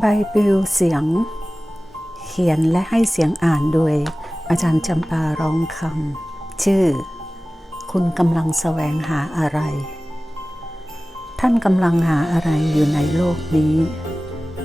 ใบปลิวเสียง เขียนและให้เสียงอ่านโดยอาจารย์จำปาร้องคำชื่อ คุณกำลังแสวงหาอะไร ท่านกำลังหาอะไรอยู่ในโลกนี้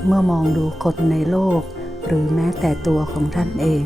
เมื่อมองดูคนในโลก หรือแม้แต่ตัวของท่านเอง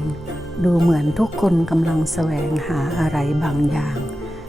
ดูเหมือนทุกคนกำลังแสวงหาอะไรบางอย่าง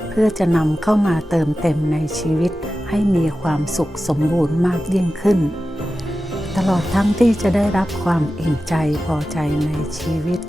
เพื่อจะนำเข้ามาเติมเต็มในชีวิตให้มีความสุขสมบูรณ์มากยิ่งขึ้น ตลอดทั้งที่จะได้รับความอิ่มใจพอใจในชีวิต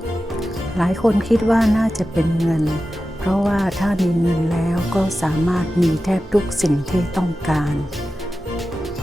หลายคนคิดว่าน่าจะเป็นเงิน เพราะว่าถ้ามีเงินแล้วก็สามารถมีแทบทุกสิ่งที่ต้องการ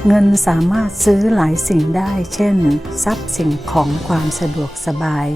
เงินสามารถซื้อหลายสิ่งได้ เช่น ทรัพย์สิ่งของความสะดวกสบาย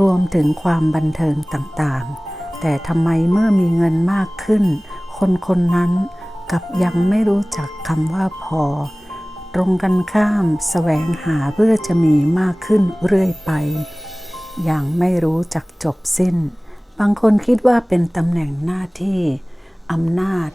รวมถึงความบันเทิงต่างๆ แต่ทำไมเมื่อมีเงินมากขึ้น คนคนนั้นกับยังไม่รู้จักคำว่าพอ ตรงกันข้ามแสวงหาเพื่อจะมีมากขึ้นเรื่อยไป อย่างไม่รู้จักจบสิ้น บางคนคิดว่าเป็นตำแหน่งหน้าที่อำนาจ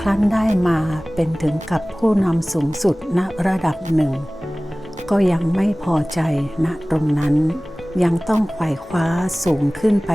ครั้นได้มาเป็นถึงกับผู้นำสูงสุดณระดับหนึ่ง ก็ยังไม่พอใจณตรงนั้น ยังต้องไขว่คว้าสูงขึ้นไป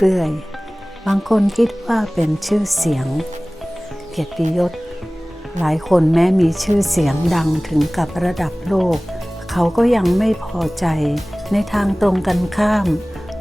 เรื่อยๆ บางคนคิดว่าเป็นชื่อเสียง เกียรติยศ หลายคนแม้มีชื่อเสียงดังถึงกับระดับโลก เขาก็ยังไม่พอใจ ในทางตรงกันข้าม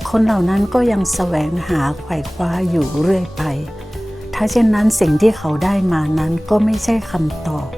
คนเหล่านั้นก็ยังแสวงหาไขว่คว้าอยู่เรื่อยไป ถ้าเช่นนั้นสิ่งที่เขาได้มานั้นก็ไม่ใช่คำตอบ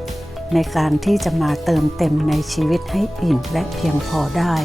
ในการที่จะมาเติมเต็มในชีวิตให้อิ่มและเพียงพอได้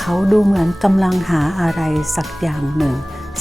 เขาดูเหมือนกำลังหาอะไรสักอย่างหนึ่ง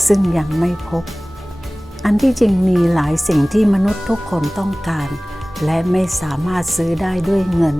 ซึ่งยังไม่พบ อันที่จริงมีหลายสิ่งที่มนุษย์ทุกคนต้องการ และไม่สามารถซื้อได้ด้วยเงิน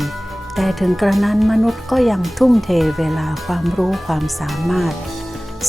แต่ถึงกระนั้นมนุษย์ก็ยังทุ่มเทเวลาความรู้ความสามารถ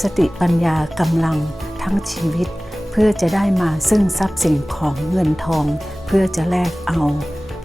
สติปัญญากำลังทั้งชีวิต เพื่อจะได้มาซึ่งทรัพย์สินของเงินทอง เพื่อจะแลกเอา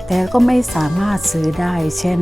แต่ก็ไม่สามารถซื้อได้ เช่น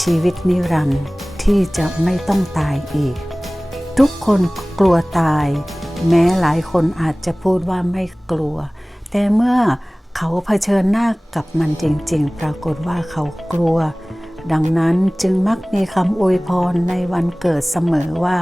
ชีวิตนิรันดร์ที่จะไม่ต้องตายอีก ทุกคนกลัวตาย แม้หลายคนอาจจะพูดว่าไม่กลัว แต่เมื่อเขาเผชิญหน้ากับมันจริง ๆ ปรากฏว่าเขากลัว ดังนั้นจึงมักมีคำอวยพรในวันเกิดเสมอว่า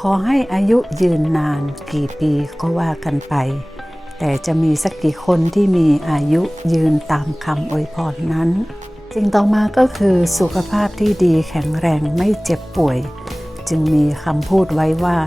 ขอให้อายุยืนนานกี่ปีก็ว่ากันไป แต่จะมีสักกี่คนที่มีอายุยืนตามคำอวยพรนั้นสิ่งต่อมาก็คือสุขภาพที่ดีแข็งแรงไม่เจ็บป่วย จึงมีคำพูดไว้ว่า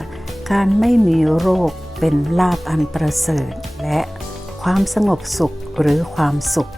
การไม่มีโรคเป็นลาบอันประเสริฐ และความสงบสุขหรือความสุข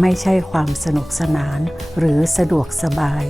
ไม่ใช่ความสนุกสนานหรือสะดวกสบาย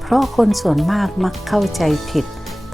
เพราะคนส่วนมากมักเข้าใจผิด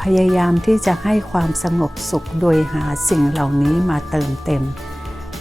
พยายามที่จะให้ความสงบสุขโดยหาสิ่งเหล่านี้มาเติมเต็ม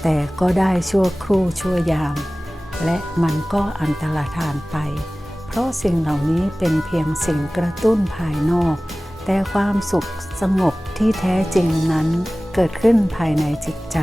แต่ก็ได้ชั่วครู่ชั่วยาม และมันก็อันตรธานไป เพราะสิ่งเหล่านี้เป็นเพียงสิ่งกระตุ้นภายนอก แต่ความสุขสงบที่แท้จริงนั้นเกิดขึ้นภายในจิตใจ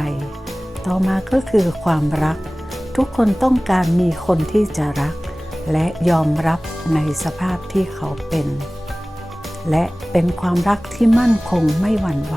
ต่อมาก็คือความรัก ทุกคนต้องการมีคนที่จะรัก และยอมรับในสภาพที่เขาเป็น และเป็นความรักที่มั่นคงไม่หวั่นไหว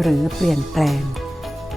หรือเปลี่ยนแปลง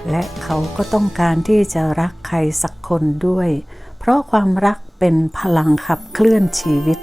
และเขาก็ต้องการที่จะรักใครสักคนด้วย เพราะความรักเป็นพลังขับเคลื่อนชีวิต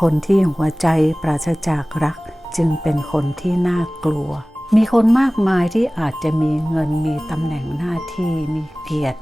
คนที่หัวใจปราศจากรัก จึงเป็นคนที่น่ากลัว มีคนมากมายที่อาจจะมีเงินมีตำแหน่งหน้าที่มีเกียรติ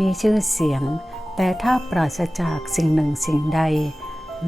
มีชื่อเสียง แต่ถ้าปราศจากสิ่งหนึ่งสิ่งใด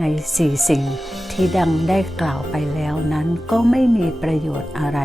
ในสี่สิ่งที่ดังได้กล่าวไปแล้วนั้นก็ไม่มีประโยชน์อะไร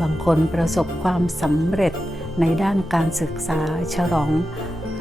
บางคนประสบความสำเร็จในด้านการศึกษาฉลอง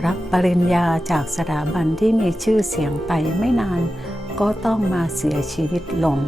รับปริญญาจากสถาบันที่มีชื่อเสียงไปไม่นาน ก็ต้องมาเสียชีวิตลง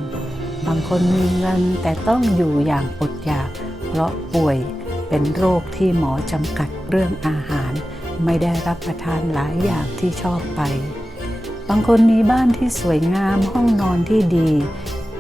บางคนมีเงินแต่ต้องอยู่อย่างอดอยาก เพราะป่วยเป็นโรคที่หมอจำกัดเรื่องอาหาร ไม่ได้รับประทานหลายอย่างที่ชอบไป บางคนมีบ้านที่สวยงามห้องนอนที่ดี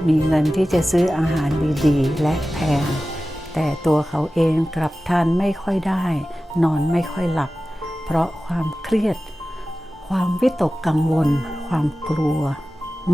มีเงินที่จะซื้ออาหารดีๆ และแพง แต่ตัวเขาเองกลับทานไม่ค่อยได้ นอนไม่ค่อยหลับ เพราะความเครียด ความวิตกกังวล ความกลัว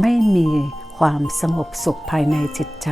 ไม่มี ความสงบสุขภายในจิตใจ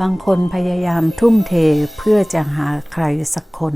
บางคนพยายามทุ่มเทเพื่อจะหาใครสักคน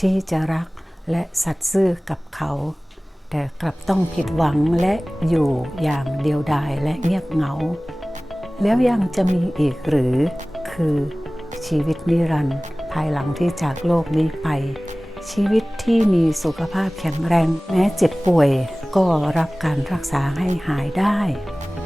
ที่จะรักและสัตย์ซื่อกับเขา แต่กลับต้องผิดหวังและอยู่อย่างเดียวดายและเงียบเหงา แล้วยังจะมีอีกหรือคือชีวิตนิรันดร์ภายหลังที่จากโลกนี้ไป ชีวิตที่มีสุขภาพแข็งแรง แม้เจ็บป่วยก็รับการรักษาให้หายได้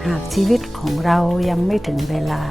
หากชีวิตของเรายังไม่ถึงเวลา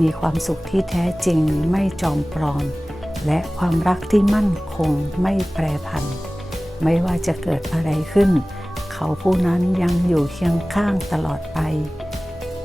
มีความสุขที่แท้จริงไม่จอมปลอม และความรักที่มั่นคงไม่แปรผัน ไม่ว่าจะเกิดอะไรขึ้น เขาผู้นั้นยังอยู่เคียงข้างตลอดไป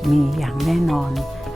มีอย่างแน่นอน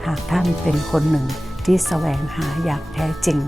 หากท่านเป็นคนหนึ่งที่แสวงหาอย่างแท้จริง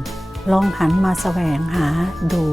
ลองหันมาแสวงหาดู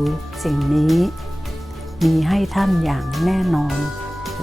สิ่งนี้ มีให้ท่านอย่างแน่นอน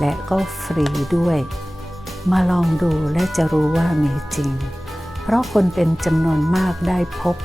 และก็ฟรีด้วย มาลองดูและจะรู้ว่ามีจริง เพราะคนเป็นจำนวนมากได้พบ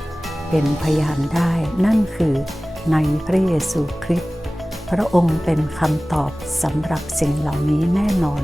เป็นพยานได้ นั่นคือในพระเยซูคริสต์พระองค์เป็นคำตอบสำหรับสิ่งเหล่านี้แน่นอน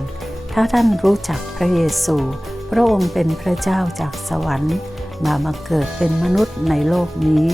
ถ้าท่านรู้จักพระเยซู พระองค์เป็นพระเจ้าจากสวรรค์ มามาเกิดเป็นมนุษย์ในโลกนี้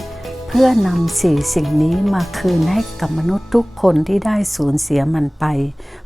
เพื่อนำสี่สิ่งนี้มาคืนให้กับมนุษย์ทุกคนที่ได้สูญเสียมันไป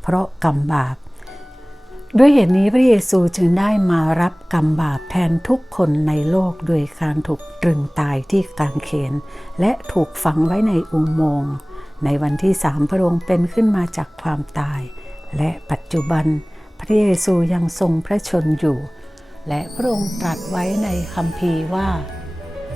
เพราะกรรมบาป ด้วยเหตุนี้พระเยซูจึงได้มารับกรรมบาปแทนทุกคนในโลกโดยการถูกตรึงตายที่กางเขน และถูกฝังไว้ในอุโมงค์ในวันที่สามพระองค์เป็นขึ้นมาจากความตาย และปัจจุบันพระเยซูยังทรงพระชนอยู่ และพระองค์ตรัสไว้ในคัมภีร์ว่า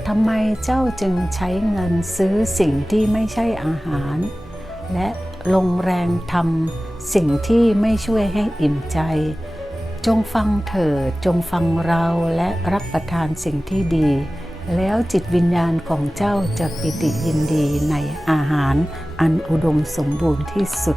ทำไมเจ้าจึงใช้เงินซื้อสิ่งที่ไม่ใช่อาหาร และ ลงแรงทำสิ่งที่ไม่ช่วยให้อิ่มใจ จงฟังเถิดจงฟังเราและรับประทานสิ่งที่ดี แล้วจิตวิญญาณของเจ้าจะปิติยินดีในอาหารอันอุดมสมบูรณ์ที่สุด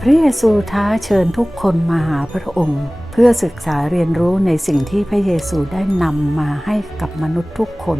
พระเยซูท้าเชิญทุกคนมาหาพระองค์ เพื่อศึกษาเรียนรู้ในสิ่งที่พระเยซูได้นำมาให้กับมนุษย์ทุกคน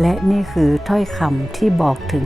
และนี่คือถ้อยคำที่บอกถึง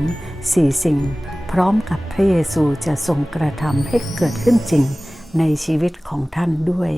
สี่สิ่ง พร้อมกับพระเยซูจะทรงกระทำให้เกิดขึ้นจริงในชีวิตของท่านด้วย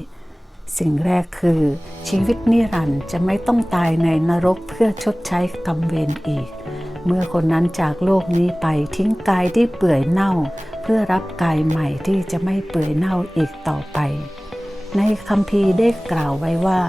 สิ่งแรกคือชีวิตนิรันดร์จะไม่ต้องตายในนรกเพื่อชดใช้กรรมเวรอีก เมื่อคนนั้นจากโลกนี้ไปทิ้งกายที่เปื่อยเน่า เพื่อรับกายใหม่ที่จะไม่เปื่อยเน่าอีกต่อไป ในคัมภีร์ได้กล่าวไว้ว่า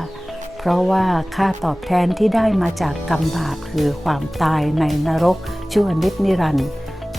เพราะว่าค่าตอบแทนที่ได้มาจากกรรมบาปคือความตายในนรกชั่วนิดนิรันดร์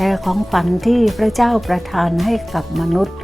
แต่ของฝันที่พระเจ้าประทานให้กับมนุษย์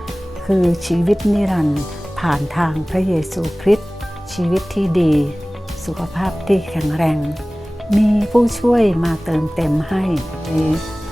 คือชีวิตนิรันดร์ผ่านทางพระเยซูคริสต์ชีวิตที่ดี สุขภาพที่แข็งแรง มีผู้ช่วยมาเติมเต็มให้ใน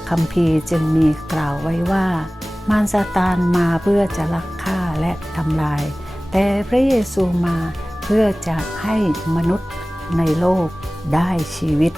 คัมภีร์จึงมีกล่าวไว้ว่า มารซาตานมาเพื่อจะลักฆ่าและทำลาย แต่พระเยซูมาเพื่อจะให้มนุษย์ในโลกได้ชีวิต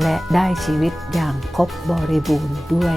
และได้ชีวิตอย่างครบบริบูรณ์ด้วย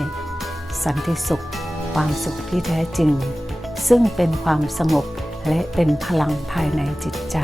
สันติสุข ความสุขที่แท้จริง ซึ่งเป็นความสงบและเป็นพลังภายในจิตใจ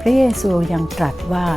พระเยซูยังตรัสว่า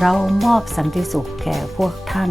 เรามอบสันติสุขแก่พวกท่าน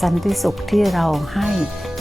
สันติสุขที่เราให้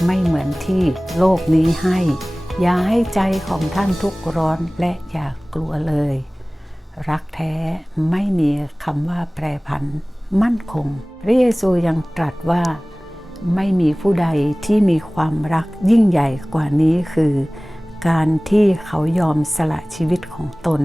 ไม่เหมือนที่โลกนี้ให้ อย่าให้ใจของท่านทุกข์ร้อนและอย่ากกลัวเลย รักแท้ไม่มีคำว่าแปรผัน มั่นคง พระเยซูยังตรัสว่าไม่มีผู้ใดที่มีความรักยิ่งใหญ่กว่านี้คือ การที่เขายอมสละชีวิตของตน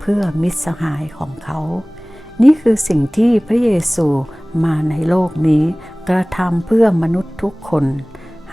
เพื่อมิตรสหายของเขา นี่คือสิ่งที่พระเยซูมาในโลกนี้ กระทำเพื่อมนุษย์ทุกคน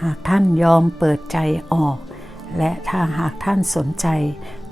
หากท่านยอมเปิดใจออก และถ้าหากท่านสนใจ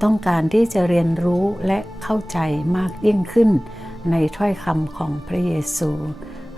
ต้องการที่จะเรียนรู้และเข้าใจมากยิ่งขึ้น ในถ้อยคำของพระเยซู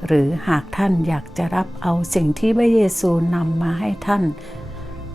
หรือหากท่านอยากจะรับเอาสิ่งที่พระเยซูนำมาให้ท่าน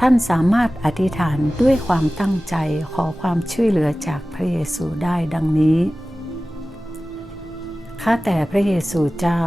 ท่านสามารถอธิษฐานด้วยความตั้งใจขอความช่วยเหลือจากพระเยซูได้ดังนี้ ข้าแต่พระเยซูเจ้า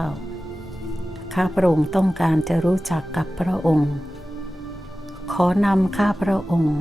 ข้าพระองค์ต้องการจะรู้จักกับพระองค์ ขอนำข้าพระองค์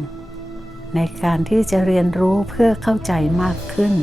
ในการที่จะเรียนรู้เพื่อเข้าใจมากขึ้น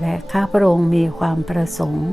และข้าพระองค์มีความประสงค์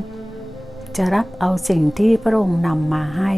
จะรับเอาสิ่งที่พระองค์นำมาให้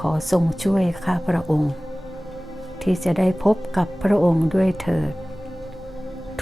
ขอทรงช่วยข้าพระองค์ ที่จะได้พบกับพระองค์ด้วยเถิด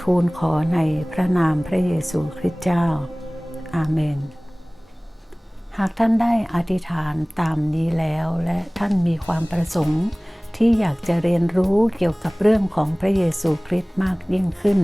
ทูลขอในพระนามพระเยซูคริสต์เจ้า อาเมน หากท่านได้อธิษฐานตามนี้แล้วและท่านมีความประสงค์ที่อยากจะเรียนรู้เกี่ยวกับเรื่องของพระเยซูคริสต์มากยิ่งขึ้น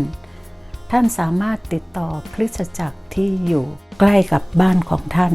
ท่านสามารถติดต่อคริสตจักรที่อยู่ใกล้กับบ้านของท่าน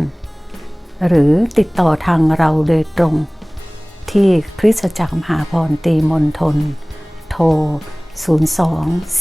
หรือติดต่อทางเราโดยตรง ที่คริสตจักรมหาพรตีมณฑลโทร 02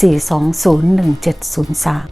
420 1703